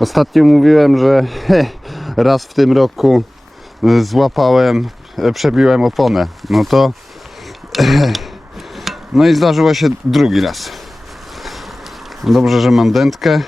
Ostatnio mówiłem, że he, raz w tym roku y, złapałem, e, przebiłem oponę. No to no i zdarzyło się drugi raz. Dobrze, że mam dętkę,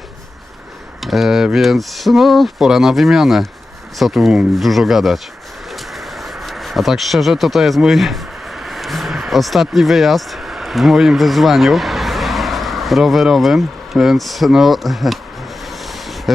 e, więc no pora na wymianę. Co tu dużo gadać. A tak szczerze to to jest mój ostatni wyjazd w moim wyzwaniu rowerowym, więc no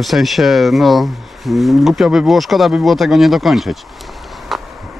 w sensie no głupio by było, szkoda by było tego nie dokończyć.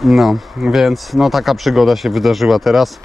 No, więc no taka przygoda się wydarzyła teraz.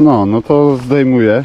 No, no to zdejmuję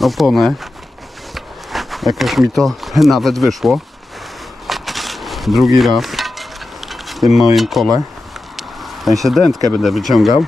oponę. Jakoś mi to nawet wyszło. Drugi raz w tym moim kole. W sensie dętkę będę wyciągał.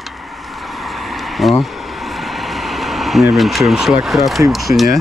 O. Nie wiem, czy ją szlak trafił, czy nie.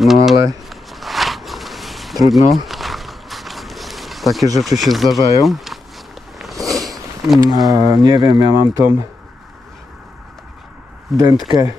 No ale trudno. Takie rzeczy się zdarzają. Mm, Nie wiem, ja mam tą dętkę.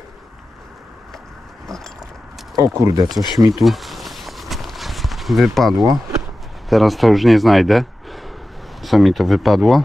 O kurde, coś mi tu wypadło. Teraz to już nie znajdę. Co mi to wypadło?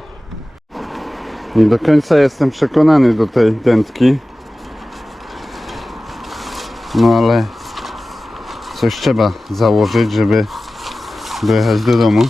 Nie do końca jestem przekonany do tej dętki. No ale coś trzeba założyć, żeby dojechać do domu.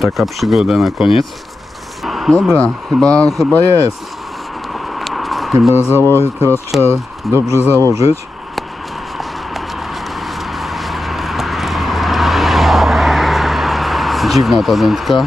Taka przygoda na koniec. Dobra, chyba, chyba jest. Chyba zało- teraz trzeba dobrze założyć. Dziwna ta dętka.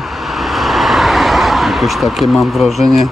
Jakoś takie mam wrażenie.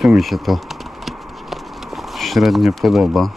Tu mi się to średnio podoba.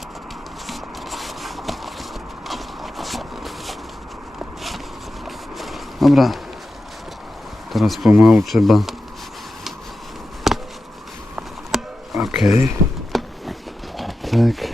Dobra. Teraz pomału trzeba. Okej. Tak.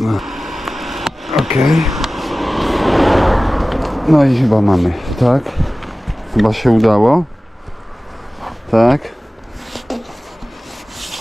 No. Okej. No i chyba mamy, tak? Chyba się udało. Tak.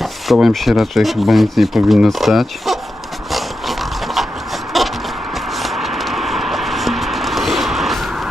Z kołem się raczej chyba nic nie powinno stać.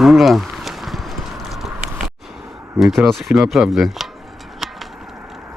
Dobra. No i teraz chwila prawdy.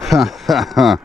Ha, ha, ha.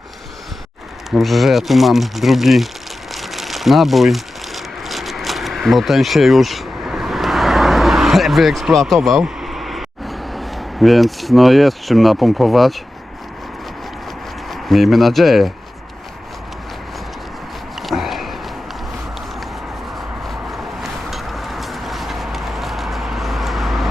Dobrze, że ja tu mam drugi nabój, bo ten się już wyeksploatował. Więc no jest czym napompować. Miejmy nadzieję.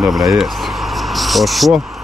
Dobra, jest. Poszło.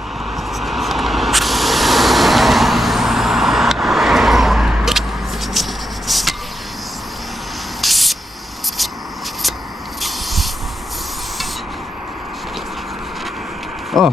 O,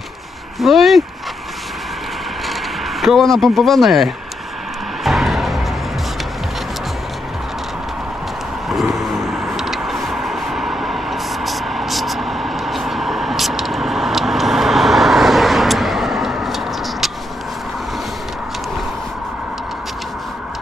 no i koło napompowane.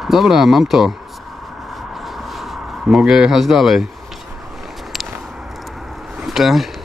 Dobra, mam to. Mogę jechać dalej. Tak.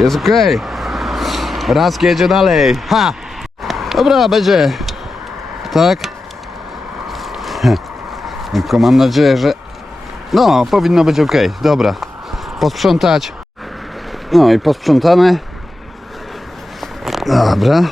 Jest ok. Raz jedzie dalej. Ha! Dobra, będzie. Tak. Tylko mam nadzieję, że. No, powinno być ok. Dobra. Posprzątać. No i posprzątane. Dobra.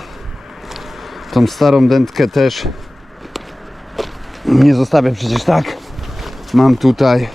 Tą starą dętkę też nie zostawię przecież tak. Mam tutaj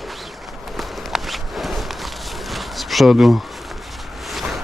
z przodu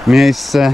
miejsce,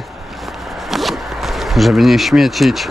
żeby nie śmiecić.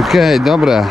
Okej, dobra.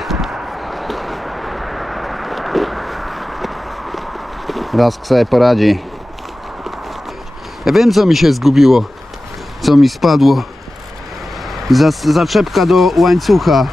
Raz sobie poradzi. Ja wiem co mi się zgubiło, co mi spadło. Zaczepka do łańcucha.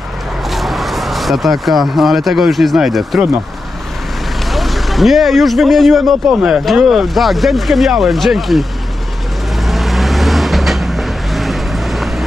Ta taka, no ale tego już nie znajdę. Trudno. Nie, już wymieniłem oponę. Ju- Tak, dętkę miałem, dzięki.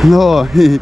No i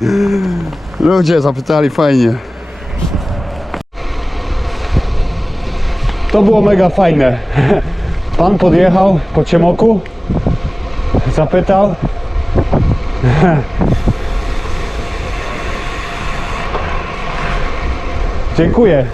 ludzie zapytali fajnie. To było mega fajne. Pan podjechał po ciemoku, zapytał. Dziękuję.